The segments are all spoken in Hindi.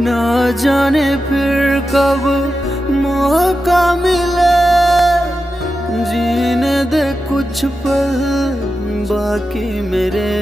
ना जाने फिर कब मौका मिले। जीने दे कुछ पल बाकी मेरे।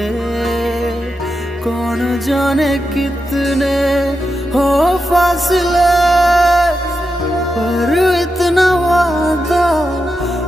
कौन जाने कितने हो फासले। पर इतना वादा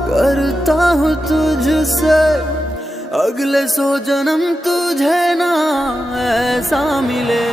करता हूँ तुझसे। अगले सो जन्म तुझे ना ऐसा मिले।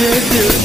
ये दिल